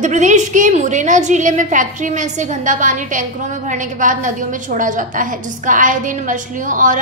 मध्य प्रदेश के मुरैना ज़िले में फैक्ट्री में से गंदा पानी टैंकरों में भरने के बाद नदियों में छोड़ा जाता है, जिसका आए दिन मछलियों और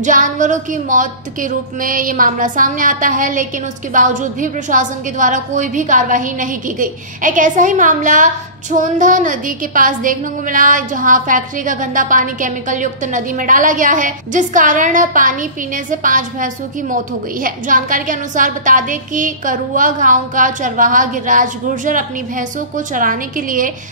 जानवरों की मौत के रूप में ये मामला सामने आता है, लेकिन उसके बावजूद भी प्रशासन के द्वारा कोई भी कार्रवाई नहीं की गई। एक ऐसा ही मामला छोंधा नदी के पास देखने को मिला, जहाँ फैक्ट्री का गंदा पानी केमिकल युक्त नदी में डाला गया है, जिस कारण पानी पीने से पाँच भैंसों की मौत हो गई है। जानकारी के अनुसार बता दें कि करुआ गाँव का चरवाहा गिरिराज गुर्जर अपनी भैंसों को चराने के लिए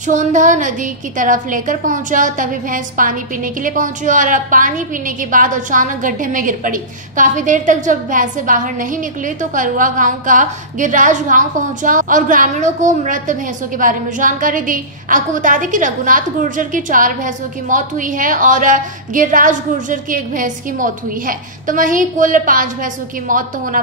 छोंधा नदी की तरफ़ लेकर पहुँचा। तभी भैंस पानी पीने के लिए पहुँची और पानी पीने के बाद अचानक गड्ढे में गिर पड़ी। काफ़ी देर तक जब भैंसे बाहर नहीं निकली तो करुआ गाँव का गिरिराज गाँव पहुँचा और ग्रामीणों को मृत भैंसों के बारे में जानकारी जानकारी दी। आपको बता दें कि रघुनाथ गुर्जर की चार भैंसों की मौत हुई है और गिरिराज गुर्जर की एक भैंस की मौत हुई है। तो वहीं कुल पाँच भैंसों की मौत तो होना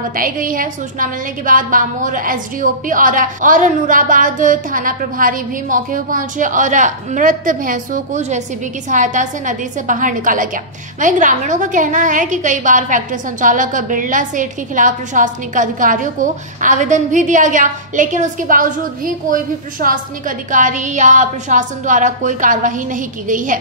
बताई गई है। सूचना मिलने के बाद बामोर, एसडीओपी और और नूराबाद थाना प्रभारी भी मौके पर पहुँचे और मृत भैंसों को जेसीबी की सहायता से नदी से बाहर निकाला गया। वहीं ग्रामीणों का कहना है कि कई बार फैक्ट्री संचालक बिरला सेठ के खिलाफ प्रशासनिक अधिकारियों को आवेदन भी दिया गया, लेकिन उसके बावजूद भी कोई भी प्रशासनिक अधिकारी अधिकारी या प्रशासन द्वारा कोई कार्रवाई नहीं की गई है।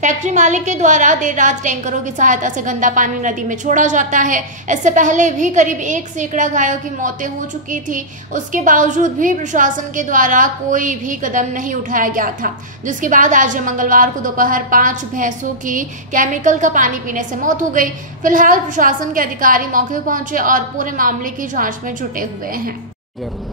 फैक्ट्री मालिक के द्वारा देर रात टैंकरों की सहायता से गंदा पानी नदी में छोड़ा जाता है। इससे पहले भी करीब एक सैकड़ा गायों की मौतें हो चुकी थी। उसके बावजूद भी प्रशासन के द्वारा कोई भी कदम नहीं उठाया गया था। जिसके बाद आज मंगलवार को दोपहर पाँच भैंसों की केमिकल का पानी पीने से मौत हो गई। फ़िलहाल प्रशासन के अधिकारी मौके पहुँचे और पूरे मामले की जाँच में जुटे हुए हैं।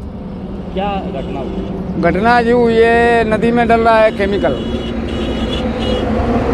क्या घटना हुई? घटना जी ये नदी में डल रहा है केमिकल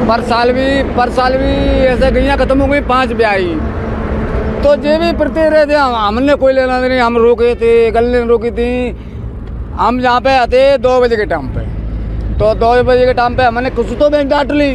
पर साल भी पर साल भी ऐसे गैया खत्म हो गई पाँच ब्याई तो जे भी प्रति रहे थे हमने कोई लेना नहीं हम रोके थे गल ने रोकी थी। हम यहाँ पे आते दो बजे के टाइम पे। तो दो बजे के टाइम पे हमने कुछ तो बैंक डांट ली।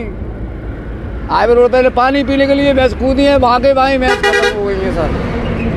आए रोड पे पानी पीने के लिए भैंस कूदी है वहाँ के भाई भैंस खत्म हो गई है सर।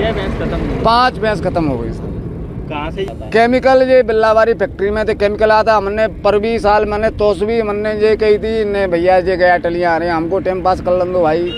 ये भैंस खत्म पाँच भैंस खत्म हो गई सर। कहाँ से केमिकल ये बिल्लावारी फैक्ट्री में थे केमिकल आता हमने पर भी साल मैंने तोस भी मैंने ये कही थी ने भैया जे गया टलियाँ आ रहे हैं हमको टाइम पास कर दो भाई।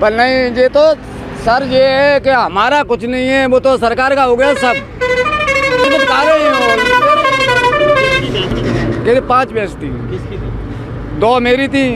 पर नहीं ये तो सर ये है कि हमारा कुछ नहीं है वो तो सरकार का हो गया सब। ये पाँच भैंस थी। दो मेरी थी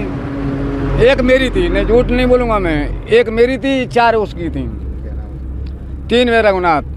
एक मेरी थी। नहीं झूठ नहीं बोलूँगा मैं। एक मेरी थी चार उसकी थी। तीन वे रघुनाथ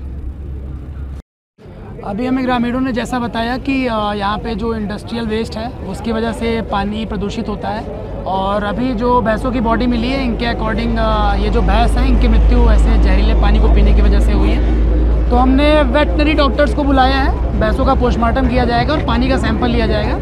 अभी हमें ग्रामीणों ने जैसा बताया कि यहाँ पे जो इंडस्ट्रियल वेस्ट है, उसकी वजह से पानी प्रदूषित होता है। और अभी जो भैंसों की बॉडी मिली है, इनके अकॉर्डिंग ये जो भैंस है, इनकी मृत्यु ऐसे जहरीले पानी को पीने की वजह से हुई है। तो हमने वेटनरी डॉक्टर्स को बुलाया है, भैंसों का पोस्टमार्टम किया जाएगा और पानी का सैंपल लिया जाएगा।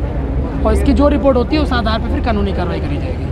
और इसकी जो रिपोर्ट होती है, उस आधार पर फिर कानूनी कार्रवाई करी जाएगी।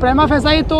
प्रेमा फैसाई तो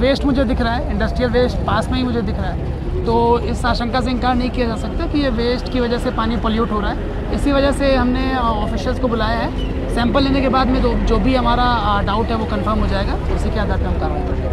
वेस्ट मुझे दिख रहा है इंडस्ट्रियल वेस्ट पास में ही मुझे दिख रहा है। तो इस आशंका से इनकार नहीं किया जा सकता कि ये वेस्ट की वजह से पानी पोल्यूट हो रहा है। इसी वजह से हमने ऑफिशियल्स को बुलाया है। सैंपल लेने के बाद में तो जो भी हमारा डाउट है वो कंफर्म हो जाएगा। उसी के आधार पर हम कार्रवाई करेंगे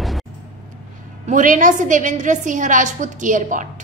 मुरैना से देवेंद्र सिंह, राजपूत की रिपोर्ट।